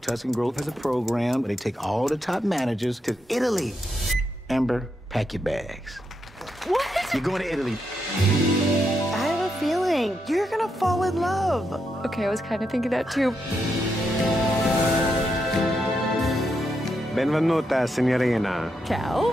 Tuscan Grove has a program where they take all the top managers to Italy. Amber, pack your bags. What? You're going to Italy. I have a feeling you're gonna fall in love. Okay, I was kind of thinking that too. Benvenuta, signorina. Cal?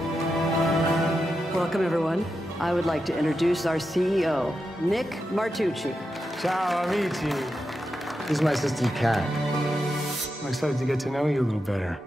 Welcome, everyone. I would like to introduce our CEO, Nick Martucci. Ciao, amici. This is my assistant, Kat. I'm excited to get to know you a little better.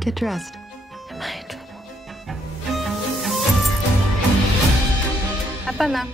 Get dressed. I in trouble. Up, Emma.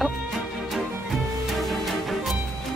Oh.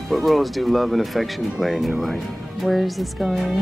What roles do love and affection play in your life? Where is this going?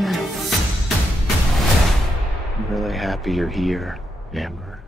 I'm really happy you're here, Amber.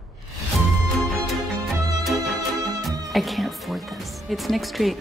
I can't afford this. It's Nick Street.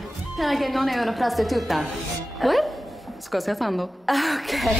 che non è una prostituta. What? Sto scherzando. Okay.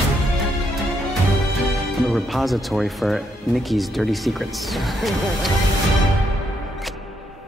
I'm a repository for Nikki's dirty secrets.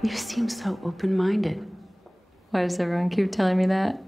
You seem so open-minded. Why does everyone keep telling me that?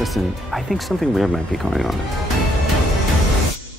Listen, I think something weird might be going on.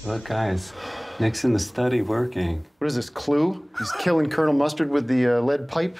Look, guys, Nick's in the study working. What is this, Clue? He's killing Colonel Mustard with the uh, lead pipe?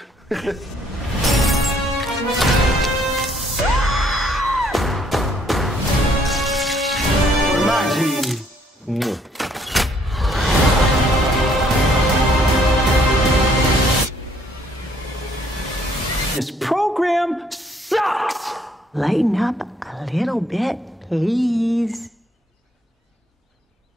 This program sucks! Lighten up a little bit, please.